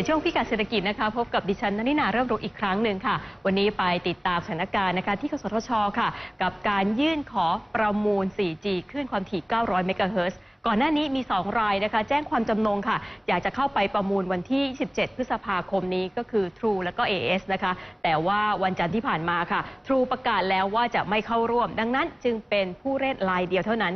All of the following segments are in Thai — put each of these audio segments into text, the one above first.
ในช่วงพิกัดเศรษฐกิจนะคะ พบกับดิฉันนนินาเริ่มรู้อีกครั้งหนึ่งค่ะ วันนี้ไปติดตามสถานการณ์นะคะที่กสทชค่ะ กับการยื่นขอประมูล 4G คลื่นความถี่ 900 เมกะเฮิรตซ์ก่อนหน้านี้มี 2 รายนะคะ แจ้งความจำนงค่ะ อยากจะเข้าไปประมูลวันที่ 17 พฤษภาคมนี้ก็คือ True แล้วก็ AS นะคะ แต่ว่าวันจันทร์ที่ผ่านมาค่ะ True ประกาศแล้วว่าจะไม่เข้าร่วม ดังนั้นจึงเป็นผู้เล่นรายเดียวเท่านั้น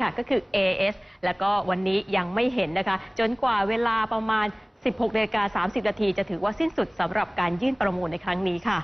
ค่ะ ก็คือ AS แล้วก็วันนี้ยังไม่เห็นนะคะ จนกว่าเวลาประมาณ 16นาฬิกา30นาทีจะถือว่าสิ้นสุดสำหรับการยื่นประมูลในครั้งนี้ค่ะ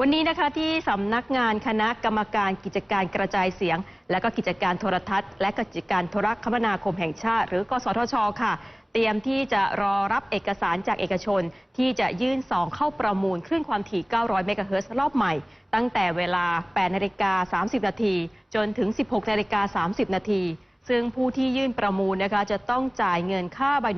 วันนี้นะคะที่สำนักงานคณะกรรมการกิจการกระจายเสียง และก็กิจการโทรทัศน์ และกิจการโทรคมนาคมแห่งชาติ หรือกสทช ค่ะ เตรียมที่จะรอรับเอกสารจากเอกชน ที่จะยื่นซองเข้าประมูลคลื่นความถี่ 900 เมกะเฮิรตซ์รอบใหม่ ตั้งแต่เวลา8นาฬิกา30นาทีจนถึง 16นาฬิกา30นาที ซึ่งผู้ที่ยื่นประมูลนะคะจะต้องจ่ายเงินค่าใบอ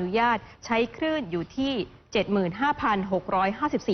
นุญาตใช้คลื่นอยู่ที่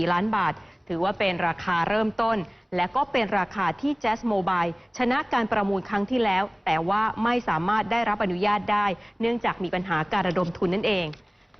75,654 ล้านบาท ถือว่าเป็นราคาเริ่มต้น และก็เป็นราคาที่ Jazz Mobile ชนะการประมูลครั้งที่แล้ว แต่ว่าไม่สามารถได้รับอนุญาตได้ เนื่องจากมีปัญหาการระดมทุนนั่นเอง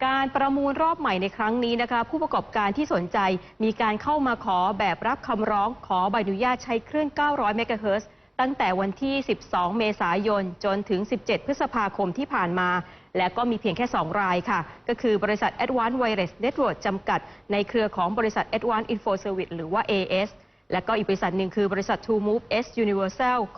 การประมูลรอบใหม่ในครั้งนี้นะคะ ผู้ประกอบการที่สนใจมีการเข้ามาขอแบบรับคำร้องขอใบอนุญาตใช้คลื่น 900 เมกะเฮิรตซ์ ตั้งแต่วันที่ 12 เมษายน จนถึง 17 พฤษภาคมที่ผ่านมา และก็มีเพียงแค่ 2 รายค่ะ ก็คือบริษัท Advanced Wireless Network จำกัด ในเครือของบริษัท Advanced Info Service หรือว่า AS และก็อีกบริษัทหนึ่งคือบริษัท True Move S Universal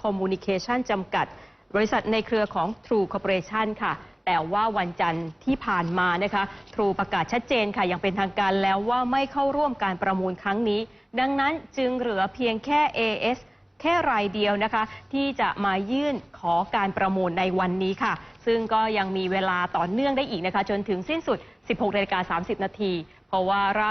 Communication จำกัด บริษัทในเครือของ True Corporation ค่ะ แต่ว่าวันจันทร์ที่ผ่านมานะคะ True ประกาศชัดเจนค่ะ อย่างเป็นทางการแล้วว่าไม่เข้าร่วมการประมูลครั้งนี้ ดังนั้นจึงเหลือเพียงแค่ AS แค่รายเดียวนะคะ ที่จะมายื่นขอการประมูลในวันนี้ค่ะ ซึ่งก็ยังมีเวลาต่อเนื่องได้อีกนะคะ จนถึงสิ้นสุด 16นาฬิกา30 นาที เพราะว่าล่า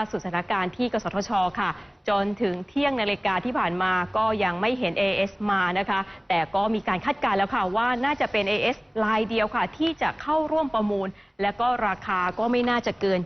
สุดสถานการณ์ที่กสทช ค่ะ จนถึงเที่ยงนาฬิกาที่ผ่านมาก็ยังไม่เห็น AS มานะคะ แต่ก็มีการคาดการณ์แล้วค่ะว่าน่าจะเป็น AS รายเดียวค่ะ ที่จะเข้าร่วมประมูล และก็ราคาก็ไม่น่าจะเกิน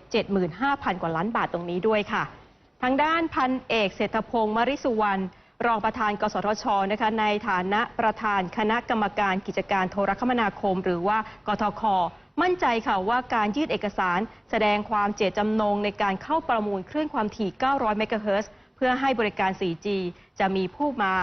75,000 กว่าล้านบาทตรงนี้ด้วยค่ะ ทางด้านพันเอกเศรษฐพงศ์มริสุวรรณ รองประธานกสทชนะคะในฐานะประธานคณะกรรมการกิจการโทรคมนาคม หรือว่ากทค มั่นใจค่ะว่าการยื่นเอกสารแสดงความเจตจำนงในการเข้าประมูลคลื่นความถี่ 900 เมกะเฮิรตซ์เพื่อให้บริการ 4G จะมีผู้มา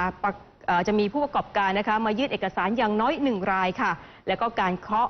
จะมีผู้ประกอบการนะคะมายื่นเอกสารอย่างน้อยหนึ่งรายค่ะ แล้วก็การเคาะ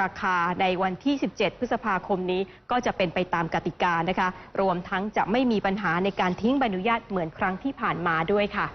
ราคาในวันที่ 17 พฤษภาคมนี้ก็จะเป็นไปตามกติกานะคะ รวมทั้งจะไม่มีปัญหาในการทิ้งใบอนุญาตเหมือนครั้งที่ผ่านมาด้วยค่ะ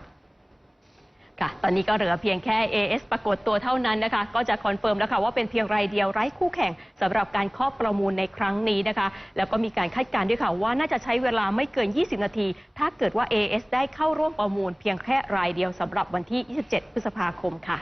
ค่ะ ตอนนี้ก็เหลือเพียงแค่ AS ปรากฏตัวเท่านั้นนะคะ ก็จะคอนเฟิร์มแล้วค่ะว่าเป็นเพียงรายเดียวไร้คู่แข่งสำหรับการเคาะประมูลในครั้งนี้นะคะ แล้วก็มีการคาดการณ์ด้วยค่ะว่าน่าจะใช้เวลาไม่เกิน 20 นาที ถ้าเกิดว่า AS ได้เข้าร่วมประมูลเพียงแค่รายเดียวสำหรับวันที่ 27 พฤษภาคมค่ะ